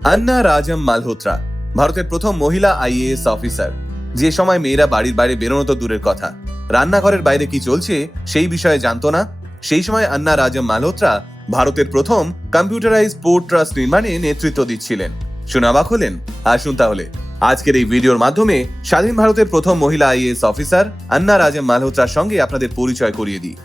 আন্না রাজম মালহোত্রা, ভারতের প্রথম মহিলা আইএএস অফিসার। যে সময় মেয়েরা বাড়ির বাইরে বেরোনো তো দূরের কথা। রান্নাঘরের বাইরে কি চলছে, সেই বিষয়ে জানতো না। সেই সময় আন্না রাজম মালহোত্রা ভারতের প্রথম কম্পিউটারাইজ পোর্ট ট্রাস্ট নির্মাণে নেতৃত্ব দিচ্ছিলেন। শুনে অবাক হলেন। আসুন তাহলে। আজকের এই ভিডিওর মাধ্যমে স্বাধীন ভারতের প্রথম মহিলা আইএএস অফিসার আন্না রাজম মালহোত্রার সঙ্গে আপনাদের পরিচয় করিয়ে দিই।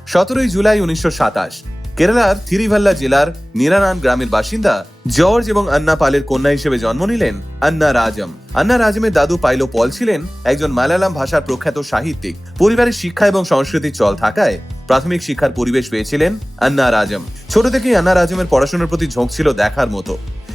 সতেরোই জুলাই উনিশশো সাতাশ কেরালার থিরিভাল্লা জেলার নিরানান গ্রামের বাসিন্দা জর্জ এবং আন্না পালের কন্যা হিসেবে জন্ম নিলেন আন্না রাজম। আন্না রাজমের দাদু পাইলো পল ছিলেন একজন মালায়ালাম ভাষার প্রখ্যাত সাহিত্যিক। পরিবারের শিক্ষা এবং সংস্কৃতির চল থাকায় প্রাথমিক শিক্ষার পরিবেশ পেয়েছিলেন আন্না রাজম। ছোট থেকেই আন্না রাজমের পড়াশোনার প্রতি ঝোঁক ছিল দেখার মতো।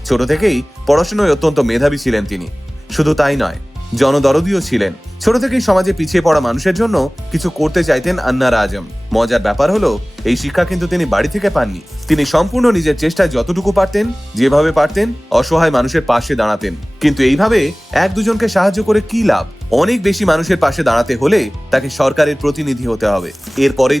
ছোট থেকেই পড়াশোনায় অত্যন্ত মেধাবী ছিলেন তিনি। শুধু তাই নয়, জনদরদীও ছিলেন। ছোট থেকেই সমাজে পিছিয়ে পড়া মানুষের জন্য কিছু করতে চাইতেন আন্নার আজম। মজার ব্যাপার হলো, এই শিক্ষা কিন্তু তিনি বাড়ি থেকে পাননি। তিনি সম্পূর্ণ নিজের চেষ্টায় যতটুকু পারতেন, যেভাবে পারতেন, অসহায় মানুষের পাশে দাঁড়াতেন। কিন্তু এইভাবে এক দুজনকে সাহায্য করে কি লাভ? অনেক বেশি মানুষের পাশে দাঁড়াতে হলে তাকে সরকারের প্রতিনিধি হতে হবে। এরপরেই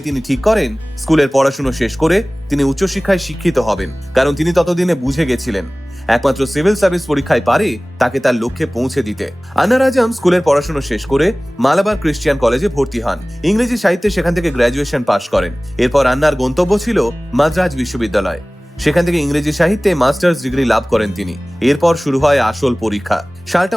তিনি ঠিক করেন, স্কুলের পড়াশুনো শেষ করে তিনি উচ্চশিক্ষায় শিক্ষিত হবেন। কারণ তিনি ততদিনে বুঝে গেছিলেন একমাত্র সিভিল সার্ভিস পরীক্ষায় পারে তাকে তার লক্ষ্যে পৌঁছে দিতে। আনার আজম স্কুলের পড়াশোনা শেষ করে মালাবার ক্রিশ্চিয়ান কলেজে ভর্তি হন। ইংরেজি সাহিত্যে সেখান থেকে গ্র্যাজুয়েশন পাশ করেন। এরপর আন্নার গন্তব্য ছিল মাদ্রাজ বিশ্ববিদ্যালয়। সেখান থেকে ইংরেজি সাহিত্যে মাস্টার্স ডিগ্রি লাভ করেন তিনি। এরপর শুরু হয় আসল পরীক্ষা। সালটা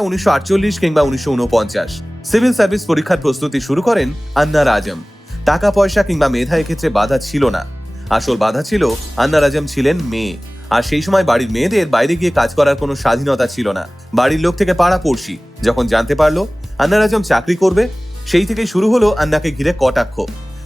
উনিশশো আটচল্লিশ কিংবা উনিশশো উনপঞ্চাশ সিভিল সার্ভিস পরীক্ষার প্রস্তুতি শুরু করেন আন্নার আজম টাকা পয়সা কিংবা মেধা এক্ষেত্রে বাধা ছিল না। আসল বাধা ছিল আন্নার আজম ছিলেন মেয়ে। আর সেই সময় বাড়ির মেয়েদের বাইরে গিয়ে কাজ করার কোনো স্বাধীনতা ছিল না। বাড়ির লোক থেকে পাড়া পড়শি। যখন জানতে পারল আন্নার আজম চাকরি করবে, সেই থেকে শুরু হলো আন্নাকে ঘিরে কটাক্ষ।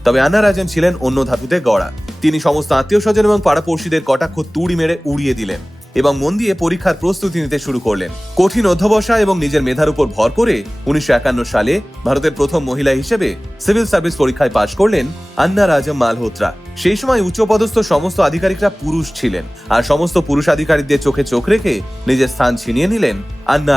তবে আন্নার আজম ছিলেন অন্য ধাতুতে গড়া। তিনি সমস্ত আত্মীয় স্বজন এবং পাড়াপড়শিদের কটাক্ষ তুড়ি মেরে উড়িয়ে দিলেন। এবং মন দিয়ে পরীক্ষার প্রস্তুতি নিতে শুরু করলেন। কঠিন অধ্যবসা এবং নিজের মেধার উপর ভর করে উনিশশো একান্ন সালে ভারতের প্রথম মহিলা হিসেবে সিভিল সার্ভিস পরীক্ষায় পাশ করলেন আন্না রাজম মালহোত্রা। সেই সময় উচ্চপদস্থ সমস্ত আধিকারিকরা পুরুষ ছিলেন আর সমস্ত পুরুষ আধিকারিকদের চোখে চোখ রেখে নিজের স্থান ছিনিয়ে নিলেন আন্না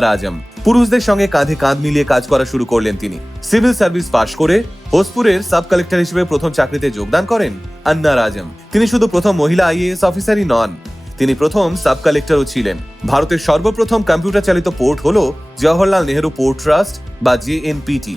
রাজম পুরুষদের সঙ্গে কাঁধে কাঁধ মিলিয়ে কাজ করা শুরু করলেন তিনি। সিভিল সার্ভিস পাশ করে হোসপুরের সাব কালেক্টর হিসেবে প্রথম চাকরিতে যোগদান করেন আন্না রাজম তিনি শুধু প্রথম মহিলা আইএএস অফিসারই নন তিনি প্রথম সাব কালেক্টরও ছিলেন। ভারতের সর্বপ্রথম কম্পিউটার চালিত পোর্ট হল জওহরলাল নেহরু পোর্ট ট্রাস্ট বা জেএনপিটি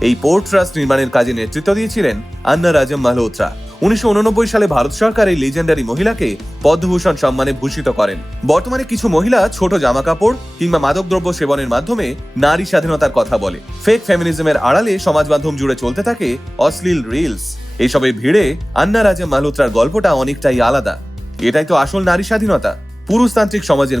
এই পোর্ট ট্রাস্ট নির্মাণের কাজে নেতৃত্ব দিয়েছিলেন আন্না রাজম মালহোত্রা। উনিশশো সালে ভারত সরকার এই লেজেন্ডারি মহিলাকে পদ্মভূষণ সম্মানে ভূষিত করেন। বর্তমানে কিছু মহিলা ছোট জামা কাপড় কিংবা মাদকদ্রব্য সেবনের মাধ্যমে নারী স্বাধীনতার কথা বলে। ফেক ফেমিনিজমের আড়ালে সমাজ মাধ্যম জুড়ে চলতে থাকে অশ্লীল রিলস এসবের ভিড়ে আন্না রাজম মালহোত্রার গল্পটা অনেকটাই আলাদা। এটাই তো আসল নারী স্বাধীনতা। পুরুষতান্ত্রিক সমাজের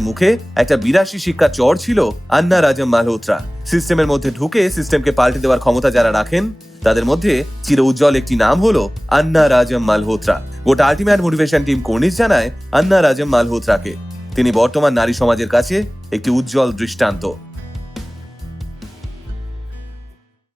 মুখে একটা বিরাশি শিক্ষা চর ছিল আন্না রাজম মালহোত্রা। সিস্টেমের মধ্যে ঢুকে সিস্টেমকে পাল্টে দেওয়ার ক্ষমতা যারা রাখেন, তাদের মধ্যে চির উজ্জ্বল একটি নাম হলো আন্না রাজম মালহোত্রা। গোটা আল্টিমেট মোটিভেশন টিম কর্নিশ জানায় আন্না রাজম মালহোত্রাকে। তিনি বর্তমান নারী সমাজের কাছে একটি উজ্জ্বল দৃষ্টান্ত।